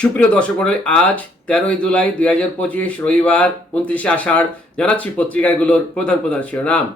সুপ্রিয় দর্শক মণ্ডলী, আজ তেরোই জুলাই দুই হাজার পঁচিশ রবিবার উনত্রিশে আষাঢ় জানাচ্ছি পত্রিকাগুলোর প্রধান প্রধান শিরোনাম।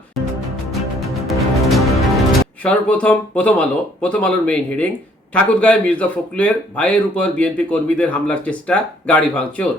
সর্বপ্রথম প্রথম আলো প্রথম আলোর মেইন হেডিং ঠাকুরগাঁয়ে মির্জা ফখরুলের ভাইয়ের উপর বিএনপি কর্মীদের হামলার চেষ্টা গাড়ি ভাঙচুর।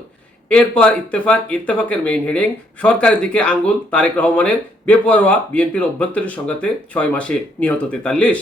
এরপর ইত্তেফাক ইত্তেফাকের মেইন হেডিং সরকারের দিকে আঙ্গুল তারেক রহমানের বেপরোয়া বিএনপির অভ্যন্তরীণ সংঘাতে ছয় মাসে নিহত তেতাল্লিশ।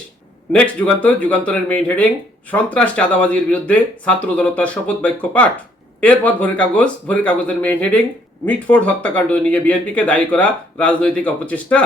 নেক্সট যুগান্তর যুগান্তরের মেইন হেডিং সন্ত্রাস চাঁদাবাজির বিরুদ্ধে ছাত্র জনতার শপথ বাক্য পাঠ। এরপর ভোরের কাগজ, ভোরের কাগজের মেইন হেডিং মিটফোর্ড হত্যাকাণ্ড নিয়ে বিএনপিকে দায়ী করা রাজনৈতিক অপচেষ্টা।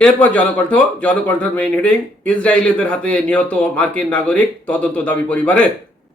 এরপর জনকণ্ঠ, জনকণ্ঠের মেইন হেডিং ইসরায়েলিদের হাতে নিহত মার্কিন নাগরিক তদন্ত দাবি পরিবারের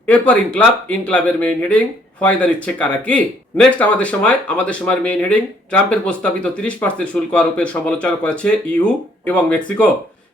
এরপর ইনক্লাব, ইনক্লাবের মেইন হেডিং ফয়দা নিচ্ছে কারা কি? নেক্সট আমাদের সময় আমাদের সময়ের মেইন হেডিং ট্রাম্পের প্রস্তাবিত তিরিশ পার্সেন্ট শুল্ক আরোপের সমালোচনা করেছে ইউ এবং মেক্সিকো।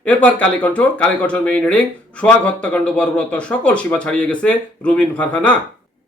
এরপর কালীকণ্ঠ, কালীকণ্ঠের মেইন হেডিং সোয়াগ হত্যাকাণ্ড বর্বরত সকল সীমা ছাড়িয়ে গেছে রুমিন ফারহানা।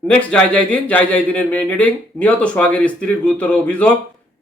নেক্সট যাই দিন যাই দিনের মেইন হেডিং নিহত সোহাগের স্ত্রীর গুরুতর অভিযোগ।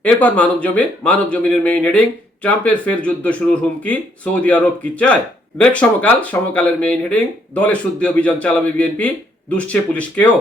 এরপর মানব জমিন, মানব জমিনের মেইন হেডিং ট্রাম্পের ফের যুদ্ধ শুরুর হুমকি, সৌদি আরব কি চায়? নেক্সট সমকাল, সমকালের মেইন হেডিং দলে শুদ্ধি অভিযান চালাবে বিএনপি, দুষছে পুলিশকেও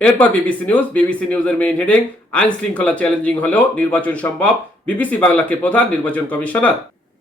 এরপর বিবিসি নিউজ বিবিসি নিউজের মেইন হেডিং আইন শৃঙ্খলা চ্যালেঞ্জিং হলেও নির্বাচন সম্ভব বিবিসি বাংলাকে প্রধান নির্বাচন কমিশনার।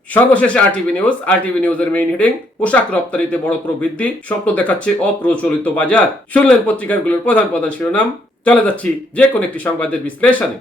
সর্বশেষে আরটিভি নিউজ আরটিভি নিউজের মেইন হেডিং পোশাক রপ্তানিতে বড় প্রবৃদ্ধি স্বপ্ন দেখাচ্ছে অপ্রচলিত বাজার। শুনলেন পত্রিকাগুলোর প্রধান প্রধান শিরোনাম। চলে যাচ্ছি যে কোনো একটি সংবাদের বিশ্লেষণে।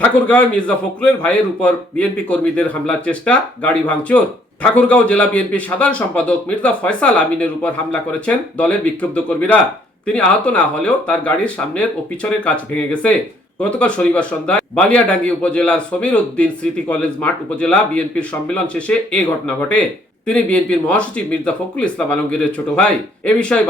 ঠাকুরগাঁও মির্জা ফখরুলের ভাইয়ের উপর বিএনপি কর্মীদের হামলার চেষ্টা, গাড়ি ভাঙচুর। ঠাকুরগাঁও জেলা বিএনপির সাধারণ সম্পাদক মির্জা ফয়সাল আমিনের উপর হামলা করেছেন দলের বিক্ষুব্ধ কর্মীরা। তিনি আহত না হলেও তার গাড়ির সামনের ও পিছনের কাজ ভেঙে গেছে। গতকাল শনিবার সন্ধ্যায় বালিয়াডাঙ্গি উপজেলার সমীর উদ্দিন স্মৃতি কলেজ মাঠ উপজেলা বিএনপির সম্মেলন শেষে এ ঘটনা ঘটে। তিনি বিএনপির মহাসচিব মির্জা ফখরুল ইসলাম আলমগীরের ছোট ভাই। এ বিষয়ে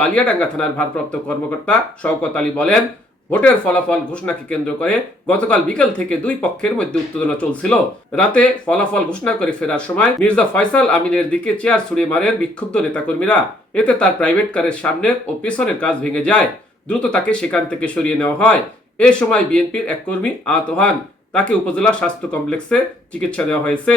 বালিয়াডাঙ্গা থানার ভারপ্রাপ্ত কর্মকর্তা শওকত আলী বলেন, ভোটের ফলাফল ঘোষণাকে কেন্দ্র করে গতকাল বিকেল থেকে দুই পক্ষের মধ্যে উত্তেজনা চলছিল। রাতে ফলাফল ঘোষণা করে ফেরার সময় মির্জা ফয়সাল আমিনের দিকে চেয়ার ছুড়ে মারেন বিক্ষুব্ধ নেতাকর্মীরা। এতে তার প্রাইভেট কারের সামনের ও পেছনের কাজ ভেঙে যায়। দ্রুত তাকে সেখান থেকে সরিয়ে নেওয়া হয়। এ সময় বিএনপির এক কর্মী আহত হন। তাকে উপজেলা স্বাস্থ্য কমপ্লেক্সে চিকিৎসা দেওয়া হয়েছে।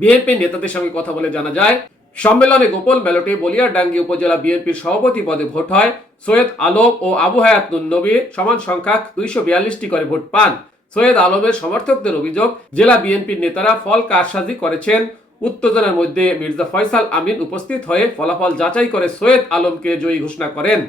বিএনপির নেতাদের সঙ্গে কথা বলে জানা যায়, সম্মেলনে গোপন ব্যালটে বলিয়ারডাঙ্গি উপজেলা বিএনপির সভাপতি পদে ভোট হয় সৈয়দ আলম ও আবু হায়াত নবী। সমান সংখ্যক দুইশো বিয়াল্লিশটি করে ভোট পান। সৈয়দ আলমের সমর্থকদের অভিযোগ, জেলা বিএনপির নেতারা ফল কারসাজি করেছেন। উত্তেজনার মধ্যে মির্জা ফয়সাল আমিন উপস্থিত হয়ে ফলাফল যাচাই করে সৈয়দ আলমকে জয়ী ঘোষণা করেন।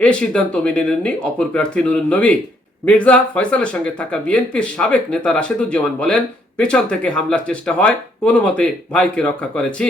এই সিদ্ধান্ত মেনে নেননি অপর প্রার্থী নুরুন নবী। মির্জা ফয়সালের সঙ্গে থাকা বিএনপির সাবেক নেতা রাশেদুজ্জামান বলেন, পেছন থেকে হামলার চেষ্টা হয়, কোনো মতে ভাইকে রক্ষা করেছি।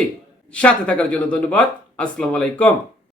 সাথে থাকার জন্য ধন্যবাদ। আসসালাম আলাইকুম।